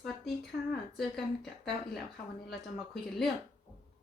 สวัสดีค่ะ เจอกันกับแต้วอีกแล้วค่ะ วันนี้เราจะมาคุยกันเรื่อง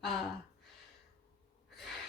อ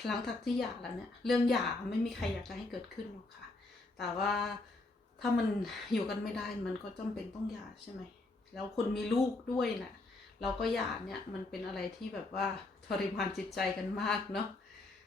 หลังจากที่หย่าแล้วเนี่ย เรื่องหย่าไม่มีใครอยากจะให้เกิดขึ้นหรอกค่ะ แต่ว่าถ้ามันอยู่กันไม่ได้มันก็จำเป็นต้องหย่าใช่ไหม แล้วคนมีลูกด้วยนะ่ะเราก็หย่าเนี่ยมันเป็นอะไรที่แบบว่าทรมานจิตใจกันมากเนาะ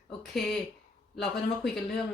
โอเค เราก็จะมาคุยกันเรื่อง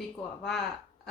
ดีกว่าว่าเ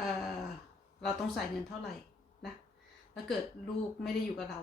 เราต้องใส่เงินเท่าไหร่ ถ้าเกิดลูกไม่ได้อยู่กับเรา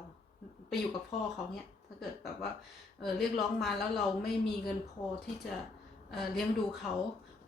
ไปอยู่กับพ่อเขาเนี่ย ถ้าเกิดแบบว่าเเรียกร้องมาแล้วเราไม่มีเงินพอที่จะเเลี้ยงดูเขา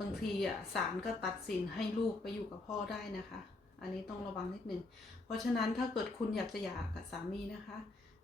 บางทีอะศาลก็ตัดสินให้ลูกไปอยู่กับพ่อได้นะคะ อันนี้ต้องระวังนิดหนึ่งเพราะฉะนั้นถ้าเกิดคุณอยากจะหย่ากับสามีนะคะ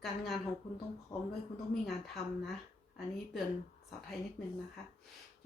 การงานของคุณต้องพร้อมด้วยคุณต้องมีงานทำนะ อันนี้เตือนสาวไทยนิดนึงนะคะ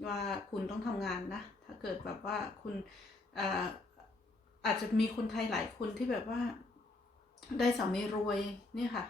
ว่าคุณต้องทำงานนะ ถ้าเกิดแบบว่าคุณอ่ออาจจะมีคนไทยหลายคนที่แบบว่า ได้สามีรวยเนี่ยค่ะ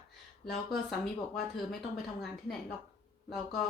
แล้วก็สามีบอกว่าเธอไม่ต้องไปทำงานที่ไหนหรอก แล้วก็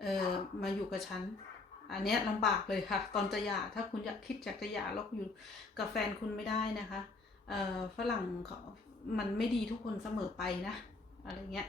เออมาอยู่กับฉัน อันเนี้ยลำบากเลยค่ะ ตอนจะหย่าถ้าคุณอยากคิดอยากจะหย่าแล้วอยู่กับแฟนคุณไม่ได้นะคะเออฝรั่งเขามันไม่ดีทุกคนเสมอไปนะอะไรเงี้ย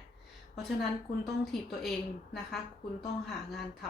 เพราะฉะนั้นคุณต้องถีบตัวเองนะคะ คุณต้องหางานท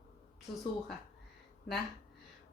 ำสู้ๆค่ะ นะ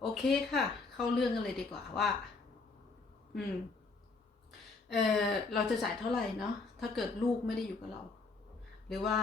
โอเคค่ะ เข้าเรื่องกันเลยดีกว่าว่า อืม เออเราจะจ่ายเท่าไหร่เนาะถ้าเกิดลูกไม่ได้อยู่กับเรา หรือว่า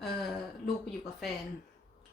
เออลูกไปอยู่กับแฟน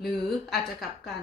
หรืออาจจะกลับกัน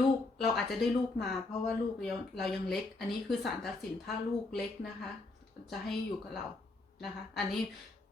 ลูกเราอาจจะได้ลูกมา เพราะว่าลูกเราเรายังเล็ก อันนี้คือศาลตัดสินถ้าลูกเล็กนะคะ จะให้อยู่กับเรานะคะ อันนี้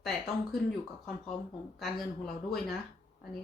แต่ต้องขึ้นอยู่กับความพร้อมของการเงินของเราด้วยนะ อันนี้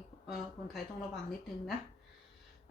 คนไทยต้องระวังนิดนึงนะ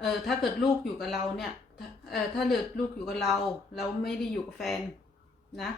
เออถ้าเกิดลูกอยู่กับเราเนี่ยถ้าเออถ้าเกิดลูกอยู่กับเราแล้วไม่ได้อยู่กับแฟนนะ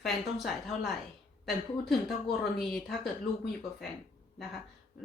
แฟนต้องจ่ายเท่าไหร่ แต่พูดถึงถ้ากรณีถ้าเกิดลูกไม่อยู่กับแฟนนะคะ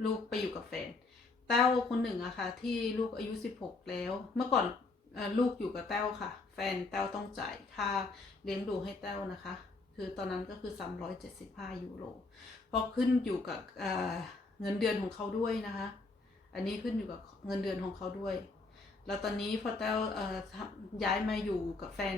ลูกไปอยู่กับแฟนแต้วคนหนึ่งอะค่ะที่ลูกอายุ 16 แล้ว เมื่อก่อนลูกอยู่กับแต้วค่ะ แฟนแต้วต้องจ่ายค่าเลี้ยงดูให้แต้วนะคะ คือตอนนั้นก็คือ 375 ยูโรเพราะขึ้นอยู่กับเงินเดือนของเขาด้วยนะคะ อันนี้ขึ้นอยู่กับเงินเดือนของเขาด้วย แล้วตอนนี้พอแต้วย้ายมาอยู่กับแฟน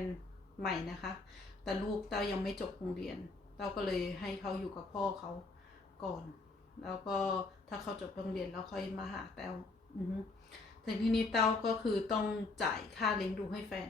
ใหม่นะคะ แต่ลูกแต้วยังไม่จบโรงเรียนแต้วก็เลยให้เขาอยู่กับพ่อเขาก่อน แล้วก็ถ้าเขาจบโรงเรียนแล้วค่อยมาหาแต้วอือฮึแต่ที่นี้แต้วก็คือต้องจ่ายค่าเลี้ยงดูให้แฟน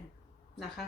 นะคะ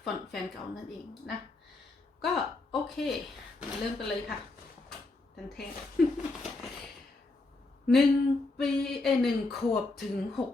แฟนแฟนเก่านั่นเองนะ ก็โอเค มาเริ่มกันเลยค่ะทันเทนหนึ่งปีเอหนึ่งขวบถึงหก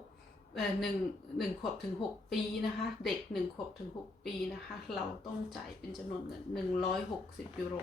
หนึ่งหนึ่งขวบถึงหกปีนะคะ เด็กหนึ่งขวบถึงหกปีนะคะ เราต้องจ่ายเป็นจำนวนเงินหนึ่งร้อยหกสิบยูโร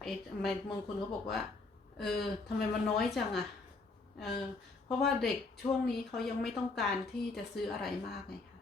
ไอ้ทำไมบางคนเขาบอกว่า เออทำไมมันน้อยจังอะเออเพราะว่าเด็กช่วงนี้เขายังไม่ต้องการที่จะซื้ออะไรมากไงคะ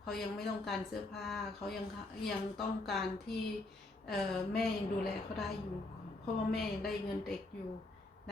เขายังไม่ต้องการเสื้อผ้าเขายังยังต้องการที่เออแม่ยังดูแลเขาได้อยู่ เพราะว่าแม่ยังได้เงินเด็กอยู่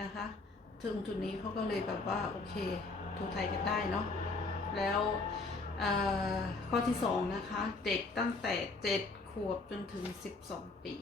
นะคะ ถึงจุดนี้เขาก็เลยแบบว่าโอเคถูกไทยกันได้เนาะ แล้วข้อที่สองนะคะ เด็กตั้งแต่เจ็ดขวบจนถึงสิบสองปี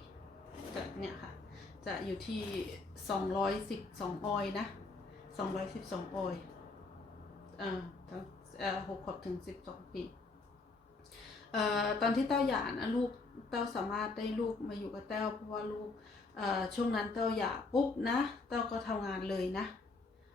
จะเนี่ยค่ะ จะอยู่ที่สองร้อยสิบสองออยนะสองร้อยสิบสองออยเอ่อทั้งเอ่อหกขวบถึงสิบสองปีเอ่อตอนที่เต้าหย่านะลูกเต้าสามารถได้ลูกมาอยู่กับเต้าเพราะว่าลูกเอ่อช่วงนั้นเต้าหย่าปุ๊บนะเต้าก็ทำงานเลยนะ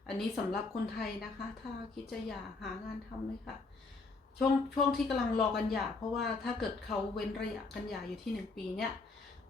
อันนี้สำหรับคนไทยนะคะ ถ้าคิดจะหย่าหางานทำเลยค่ะ ช่วงช่วงที่กำลังรอกันหย่าเพราะว่าถ้าเกิดเขาเว้นระยะกันหย่าอยู่ที่หนึ่งปีเนี่ย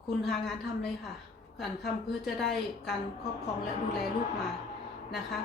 คุณหางานทำเลยค่ะการทำเพื่อจะได้การครอบครองและดูแลลูกมานะคะ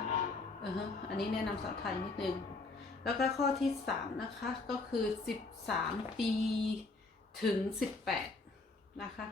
เอออันนี้แนะนำสาวไทยนิดนึงแล้วก็ข้อที่สามนะคะก็คือสิบสามปีถึงสิบแปดนะคะ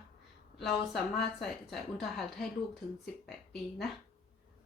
เราสามารถใส่จ่ายอุนทหารให้ลูกถึง18ปีนะ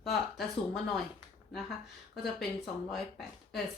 ก็จะสูงมาหน่อยนะคะ ก็จะเป็น208เออ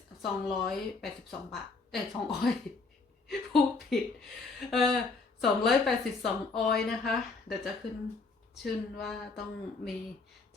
282บาทเออ2ออยพูดผิดเออ282ออยนะคะ เดี๋ยวจะขึ้นชื่นว่าต้องมี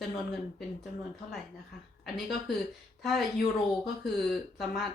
จำนวนเงินเป็นจำนวนเท่าไหร่นะคะ อันนี้ก็คือถ้ายูโรก็คือสามารถ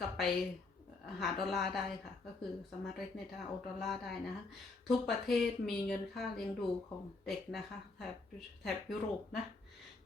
กลับไปหาดอลลาร์ได้ค่ะ ก็คือสามารถเรทในทางดอลลาร์ได้นะคะ ทุกประเทศมีเงินค่าเลี้ยงดูของเด็กนะคะแถบแถบยุโรปนะ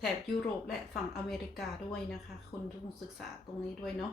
แถบยุโรปและฝั่งอเมริกาด้วยนะคะ คุณต้องศึกษาตรงนี้ด้วยเนาะ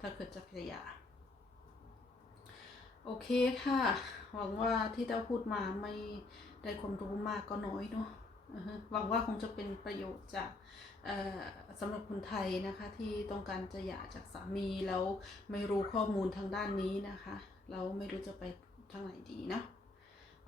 ถ้าเกิดจะขยายโอเคค่ะ หวังว่าที่เต้าพูดมาไม่ได้ความรู้มากก็น้อยเนาะหวังว่าคงจะเป็นประโยชน์จากสำหรับคนไทยนะคะที่ต้องการจะหย่าจากสามีแล้วไม่รู้ข้อมูลทางด้านนี้นะคะแล้วไม่รู้จะไปทางไหนดีเนาะ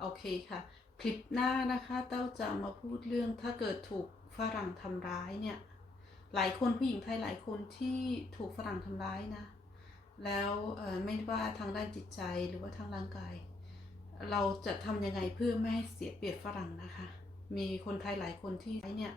โอเคค่ะ คลิปหน้านะคะเต้าจะมาพูดเรื่องถ้าเกิดถูก ฝรั่งทำร้ายเนี่ย หลายคนผู้หญิงไทยหลายคนที่ถูกฝรั่งทำร้ายนะ แล้วไม่ว่าทางด้านจิตใจหรือว่าทางร่างกาย เราจะทำยังไงเพื่อไม่ให้เสียเปรียบฝรั่งนะคะ มีคนไทยหลายคนที่เนี่ย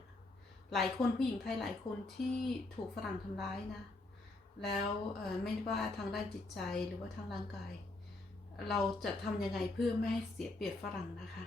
หลายคนผู้หญิงไทยหลายคนที่ถูกฝรั่งทำร้ายนะ แล้วไม่ว่าทางด้านจิตใจหรือว่าทางร่างกาย เราจะทำยังไงเพื่อไม่ให้เสียเปรียบฝรั่งนะคะ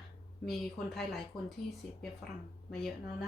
มีคนไทยหลายคนที่เสียเปรียบฝรั่งมาเยอะแล้วนะ